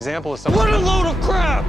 example of someone. What a load of crap!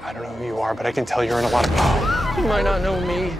I don't know who you are, but I can tell you're in a lot of. Trouble. You might not know me,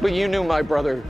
but you knew my brother.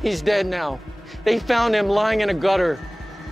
He's dead now. They found him lying in a gutter,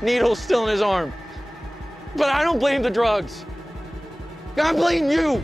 needle still in his arm. But I don't blame the drugs. I blame you,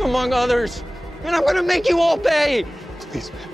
among others. And I'm gonna make you all pay. Please, man.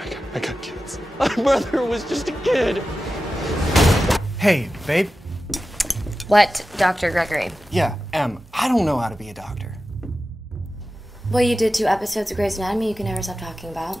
I got, I got kids. My brother was just a kid. Hey, babe. What, Dr. Gregory? Yeah, Em, I don't know how to be a doctor. Well, you did two episodes of Grey's Anatomy you can never stop talking about.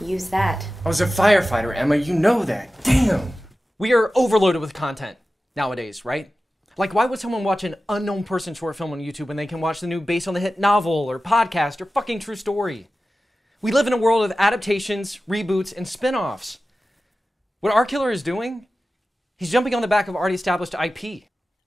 Use that. I was a firefighter, Emma. You know that. Damn. We are overloaded with content nowadays, right? Like, why would someone watch an unknown person short film on YouTube when they can watch the new based on the hit novel or podcast or fucking true story? We live in a world of adaptations, reboots, and spin offs. What our killer is doing, he's jumping on the back of already established IP,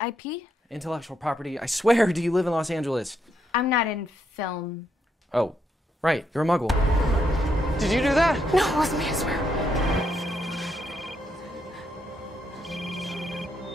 IP? intellectual property. I swear, do you live in Los Angeles? I'm not in film. Oh, right, you're a muggle. Did you do that? No, it wasn't me, I swear.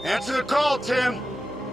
Answer the call, Tim.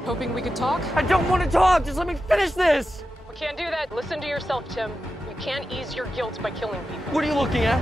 Hoping we could talk? I don't want to talk. Just let me finish this. We can't do that. Listen to yourself, Tim. You can't ease your guilt by killing people. What are you looking at?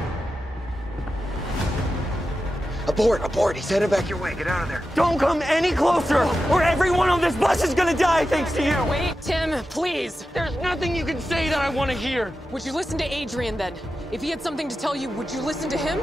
Abort, abort. He's headed back your way. Get out of there. Don't come any closer, or everyone on this bus is gonna die thanks to you. Wait, Tim, please. There's nothing you can say that I want to hear. Would you listen to Adrian then? If he had something to tell you, would you listen to him?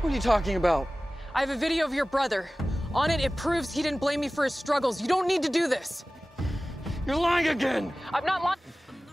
What are you talking about? I have a video of your brother. On it, it proves he didn't blame me for his struggles. You don't need to do this. You're lying again. I'm not lying.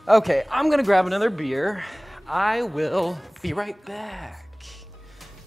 Okay, I'm gonna grab another beer. I will be right back.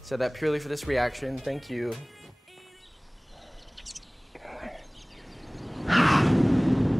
Said that purely for this reaction. Thank you. How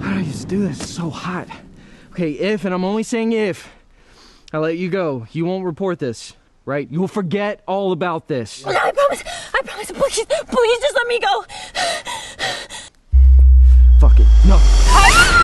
do I just do this? It's so hot. Okay, if, and I'm only saying if, I let you go, you won't report this, right? You'll forget all about this. I promise. I promise. Please, please just let me go.